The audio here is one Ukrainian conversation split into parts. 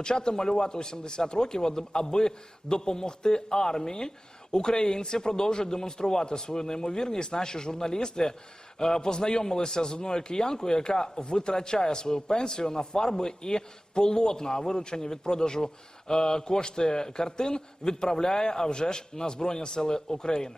почати малювати у 70 років, аби допомогти армії. Українці продовжують демонструвати свою неймовірність. Наші журналісти е, познайомилися з одною киянкою, яка витрачає свою пенсію на фарби і полотна. А виручені від продажу е, кошти картин відправляє а вже ж на збройні сили України.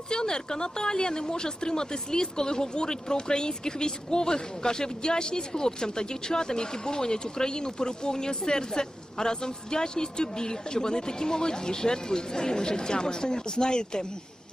Пенсіонерка Наталія не може стримати сліз, коли говорить про українських військових. Каже, вдячність хлопцям та дівчатам, які боронять Україну, переповнює серце. А разом з вдячністю біль, що вони такі молоді, жертвують своїми життями. Знаєте,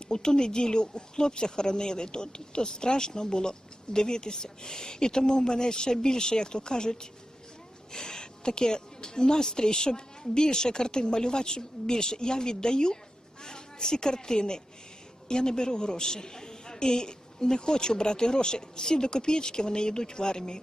у ту неділю хлопця хоронили, то, то страшно було дивитися. І тому в мене ще більше, як то кажуть, таке настрій, щоб більше картин малювати, щоб більше. Я віддаю ці картини, я не беру гроші. І не хочу брати гроші. Всі до копієчки вони йдуть в армію.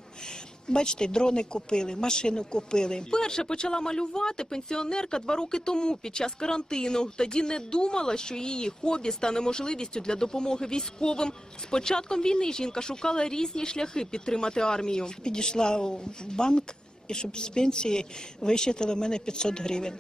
Бачите, дрони купили, машину купили. Перше почала малювати пенсіонерка два роки тому під час карантину. Тоді не думала, що її хобі стане можливістю для допомоги військовим. З початком війни жінка шукала різні шляхи підтримати армію. Підійшла в банк, і щоб з пенсії висчитали в мене 500 гривень.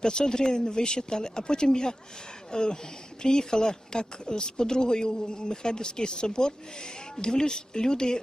500 гривень вищитали, а потім я е, приїхала так е, з подругою в Михайлівський собор. Дивлюсь, люди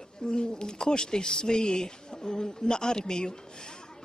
кошти свої е, на армію.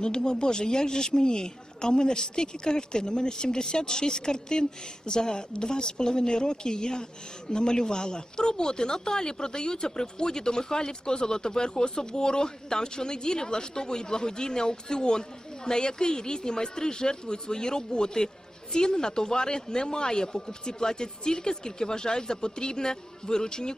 Ну думаю, боже, як же ж мені? А в мене стільки картин, у мене 76 картин за два з половиною роки я намалювала. Роботи Наталі продаються при вході до Михайлівського Золотоверхого собору. Там щонеділі влаштовують благодійний аукціон, на який різні майстри жертвують свої роботи. Цін на товари немає. Покупці платять стільки, скільки вважають за потрібне. Виручені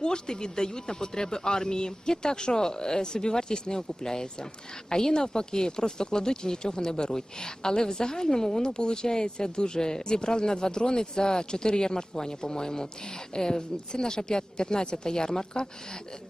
кошти віддають на потреби армії. Є так, що е, собівартість не окупляється, а є навпаки, просто кладуть і нічого не беруть. Але в загальному воно виходить дуже. Зібрали на два дрони за чотири ярмаркування, по-моєму. Е, Це наша 15-та ярмарка.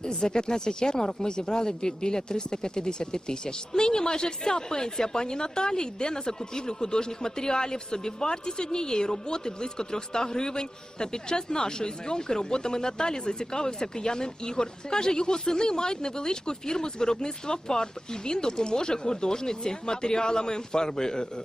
Е, За 15 ярмарок ми зібрали бі- біля 350 тисяч. Нині майже вся пенсія пані Наталі йде на закупівлю художніх матеріалів. Собівартість однієї роботи близько 300 гривень. Та під час нашої зйомки роботами Наталі зацікавився киянин Ігор. Каже, його сини мають невеличку фірму з виробництва фарб, і він допоможе художниці матеріалами. фарби е, е,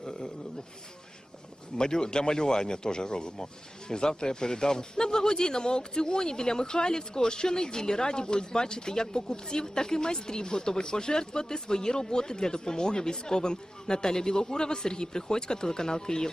е, для малювання теж робимо. І завтра я передам На благодійному аукціоні біля Михайлівського щонеділі раді будуть бачити як покупців, так і майстрів, готових пожертвувати свої роботи для допомоги військовим. Наталя Білогурова, Сергій Приходько, телеканал Київ.